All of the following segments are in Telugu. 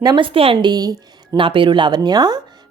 నమస్తే అండి. నా పేరు Lavanya.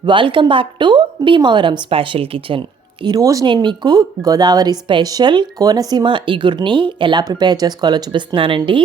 Welcome back to Bhimavaram special kitchen ఈరోజు నేను మీకు గోదావరి స్పెషల్ కోనసీమ ఇగుర్ని ఎలా ప్రిపేర్ చేసుకోవాలో చూపిస్తున్నానండి.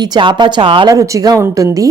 ఈ చేప చాలా రుచిగా ఉంటుంది.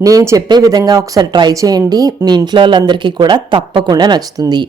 నేను చెప్పే విధంగా ఒకసారి ట్రై చేయండి. మీ ఇంట్లో వాళ్ళందరికీ కూడా తప్పకుండా నచ్చుతుంది.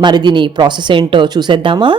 మరి దీని ప్రాసెస్ ఏంటో చూసేద్దామా?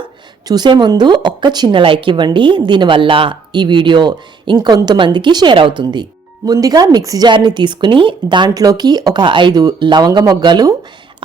చూసే ముందు ఒక్క చిన్న లైక్ ఇవ్వండి. దీనివల్ల ఈ వీడియో ఇంకొంతమందికి షేర్ అవుతుంది. ముందుగా మిక్సీ జార్ని తీసుకుని దాంట్లోకి ఒక ఐదు లవంగ మొగ్గలు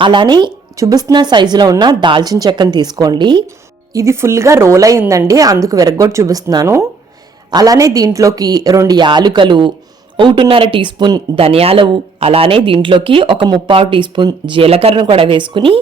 అలానే చూపిస్తున్న సైజులో ఉన్న దాల్చిన చెక్కను తీసుకోండి. ఇది ఫుల్గా రోల్ అయి ఉందండి అందుకు వెరగొట్టి చూపిస్తున్నాను. అలానే దీంట్లోకి రెండు యాలుకలు ఒకటిన్నర టీ స్పూన్ ధనియాలు అలానే దీంట్లోకి ఒక ముప్పావు టీ స్పూన్ జీలకర్రను కూడా వేసుకుని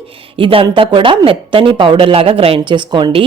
ఇదంతా కూడా మెత్తని పౌడర్ లాగా గ్రైండ్ చేసుకోండి.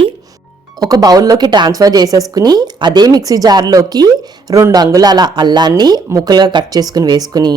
ఒక బౌల్లోకి ట్రాన్స్ఫర్ చేసేసుకుని అదే మిక్సీ జార్లోకి రెండు అంగుళాల అల్లాన్ని ముక్కలుగా కట్ చేసుకుని వేసుకుని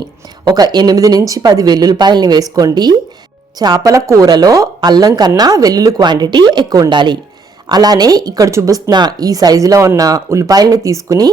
ఒక ఎనిమిది నుంచి పది వెల్లుల్లిపాయలని వేసుకోండి. చేపల కూరలో అల్లం కన్నా వెల్లుల్లి క్వాంటిటీ ఎక్కువ ఉండాలి. అలానే ఇక్కడ చూపిస్తున్న ఈ సైజులో ఉన్న ఉల్లిపాయలని తీసుకుని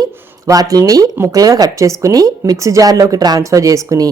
వాటిని ముక్కలుగా కట్ చేసుకుని మిక్సీ జార్లోకి ట్రాన్స్ఫర్ చేసుకుని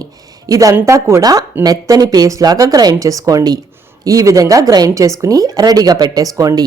ఇదంతా కూడా మెత్తని పేస్ట్ లాగా గ్రైండ్ చేసుకోండి. ఈ విధంగా గ్రైండ్ చేసుకుని రెడీగా పెట్టేసుకోండి.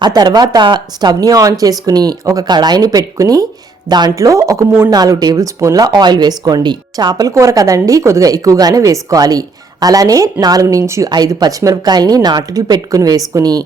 ఆ తర్వాత స్టవ్ని ఆన్ చేసుకుని ఒక కడాయిని పెట్టుకుని దాంట్లో ఒక మూడు నాలుగు టేబుల్ స్పూన్ల ఆయిల్ వేసుకోండి. చేపల కూర కదండి కొద్దిగా ఎక్కువగానే వేసుకోవాలి. అలానే నాలుగు నుంచి ఐదు పచ్చిమిరపకాయలని నాటులు పెట్టుకుని వేసుకుని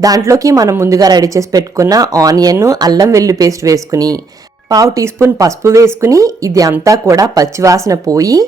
దాంట్లోకి మనం ముందుగా రెడీ చేసి పెట్టుకున్న ఆనియన్ అల్లం వెల్లు పేస్ట్ వేసుకుని పావు టీ స్పూన్ పసుపు వేసుకుని ఇది అంతా కూడా పచ్చివాసన పోయి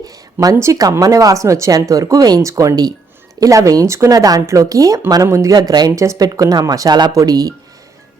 మంచి కమ్మని వాసన వచ్చేంత వరకు వేయించుకోండి. ఇలా వేయించుకున్న దాంట్లోకి మనం ముందుగా గ్రైండ్ చేసి పెట్టుకున్న మసాలా పొడి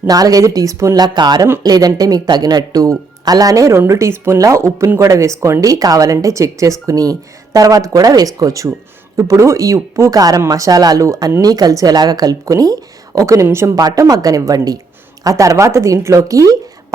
నాలుగైదు టీ స్పూన్ల కారం లేదంటే మీకు తగినట్టు. అలానే రెండు టీ స్పూన్ల ఉప్పుని కూడా వేసుకోండి. కావాలంటే చెక్ చేసుకుని తర్వాత కూడా వేసుకోవచ్చు. ఇప్పుడు ఈ ఉప్పు కారం మసాలాలు అన్నీ కలిసేలాగా కలుపుకొని ఒక నిమిషం పాటు మగ్గనివ్వండి. ఆ తర్వాత దీంట్లోకి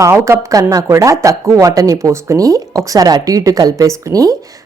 పావు కప్ కన్నా కూడా తక్కువ వాటర్ని పోసుకుని ఒకసారి అటు ఇటు కలిపేసుకుని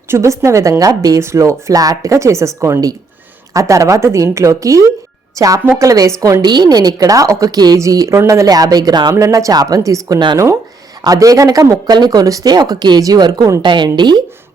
చూపిస్తున్న విధంగా బేస్లో ఫ్లాట్గా చేసేసుకోండి. ఆ తర్వాత దీంట్లోకి చేప ముక్కలు వేసుకోండి. నేను ఇక్కడ ఒక కేజీ రెండు వందల యాభై గ్రాములున్న చేపను తీసుకున్నాను. అదే గనక ముక్కల్ని కొలిస్తే ఒక కేజీ వరకు ఉంటాయండి.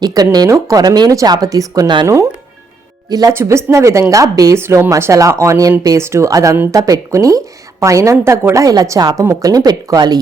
ఇక్కడ నేను కొరమేను చేప తీసుకున్నాను. ఇలా చూపిస్తున్న విధంగా బేస్లో మసాలా ఆనియన్ పేస్ట్ అదంతా పెట్టుకుని పైనంతా కూడా ఇలా చేప ముక్కల్ని పెట్టుకోవాలి.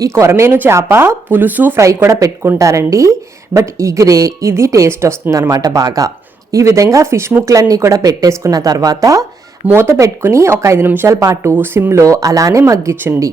ఈ కొరమేను చేప పులుసు ఫ్రై కూడా పెట్టుకుంటారండి. బట్ ఇగిరే ఇది టేస్ట్ వస్తుందన్నమాట బాగా. ఈ విధంగా ఫిష్ ముక్కలన్నీ కూడా పెట్టేసుకున్న తర్వాత మూత పెట్టుకుని ఒక ఐదు నిమిషాల పాటు సిమ్లో అలానే మగ్గించండి.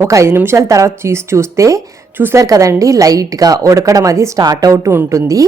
ఒక ఐదు నిమిషాల తర్వాత తీసి చూస్తే చూసారు కదండి లైట్గా ఉడకడం అది స్టార్ట్ అవుతూ ఉంటుంది.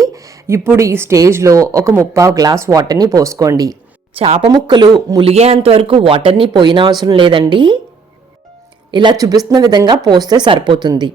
ఇప్పుడు ఈ స్టేజ్లో ఒక ముప్పావు గ్లాస్ వాటర్ని పోసుకోండి. చేప ముక్కలు ములిగేంత వరకు వాటర్ని పోయిన అవసరం లేదండి. ఇలా చూపిస్తున్న విధంగా పోస్తే సరిపోతుంది.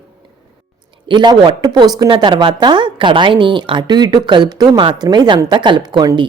ఇలా వట్టు పోసుకున్న తర్వాత కడాయిని అటు ఇటు కలుపుతూ మాత్రమే ఇదంతా కలుపుకోండి.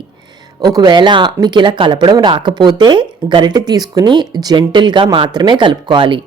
ఒకవేళ మీకు ఇలా కలపడం రాకపోతే గరిటె తీసుకుని జెంటిల్గా మాత్రమే కలుపుకోవాలి.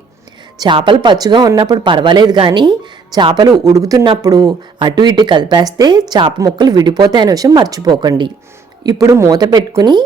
చేపలు పచ్చుగా ఉన్నప్పుడు పర్వాలేదు కానీ చేపలు ఉడుకుతున్నప్పుడు అటు ఇటు కలిపేస్తే చేప ముక్కలు విడిపోతాయనే విషయం మర్చిపోకండి. ఇప్పుడు మూత పెట్టుకుని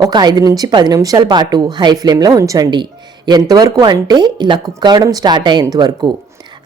ఒక ఐదు నుంచి పది నిమిషాల పాటు హై ఫ్లేమ్లో ఉంచండి. ఎంతవరకు అంటే ఇలా కుక్ అవడం స్టార్ట్ అయ్యేంత వరకు.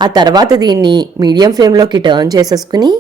ఆ తర్వాత దీన్ని మీడియం ఫ్లేమ్లోకి టర్న్ చేసేసుకుని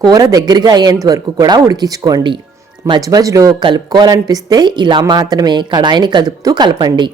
కూర దగ్గరగా అయ్యేంత వరకు కూడా ఉడికించుకోండి. మధ్య మధ్యలో కలుపుకోవాలనిపిస్తే ఇలా మాత్రమే కడాయిని కదుపుతూ కలపండి.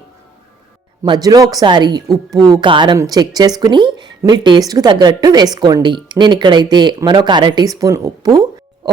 మధ్యలో ఒకసారి ఉప్పు కారం చెక్ చేసుకుని మీ టేస్ట్కి తగ్గట్టు వేసుకోండి. నేను ఇక్కడైతే మరొక అర టీ స్పూన్ ఉప్పు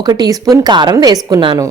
ఒక టీ స్పూన్ కారం వేసుకున్నాను.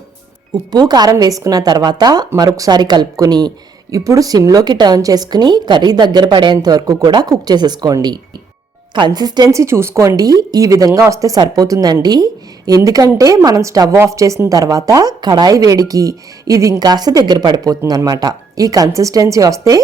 ఉప్పు కారం వేసుకున్న తర్వాత మరొకసారి కలుపుకుని ఇప్పుడు సిమ్లోకి టర్న్ చేసుకుని కర్రీ దగ్గర పడేంత వరకు కూడా కుక్ చేసేసుకోండి. కన్సిస్టెన్సీ చూసుకోండి. ఈ విధంగా వస్తే సరిపోతుందండి. ఎందుకంటే మనం స్టవ్ ఆఫ్ చేసిన తర్వాత కడాయి వేడికి ఇది ఇంకాస్త దగ్గర పడిపోతుంది అనమాట ఈ కన్సిస్టెన్సీ వస్తే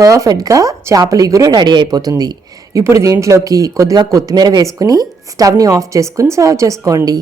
పర్ఫెక్ట్గా చేపల ఇగురు రెడీ అయిపోతుంది. ఇప్పుడు దీంట్లోకి కొద్దిగా కొత్తిమీర వేసుకుని స్టవ్ని ఆఫ్ చేసుకుని సర్వ్ చేసుకోండి.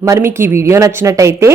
మరి మీకు ఈ వీడియో నచ్చినట్టయితే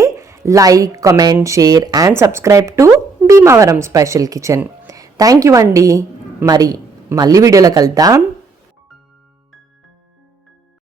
like comment share and subscribe to Bhimavaram special kitchen thank you అండి. మరి మళ్ళీ వీడియోలో కలుద్దాం.